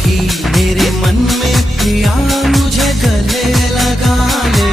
थी मेरे मन में प्रिया मुझे गले लगा ले।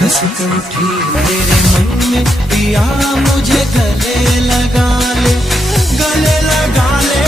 कसक उठी, मेरे मन में प्रिया मुझे गले लगा ले। गले लगा ले,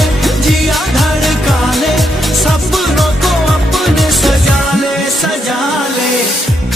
जिया धड़का ले सपनों को अपने सजा ले सजा ले।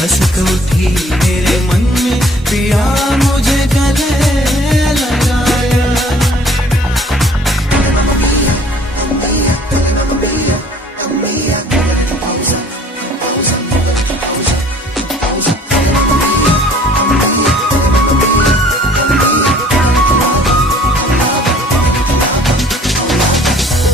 कसक उठी, मेरे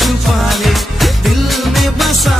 छुपा ले दिल में बसा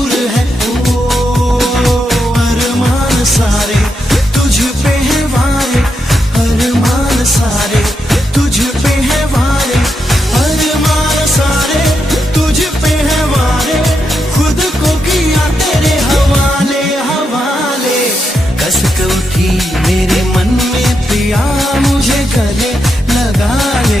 की मेरे मन में पिया मुझे गले लगा ले।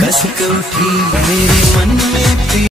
कसक उठी मेरे मन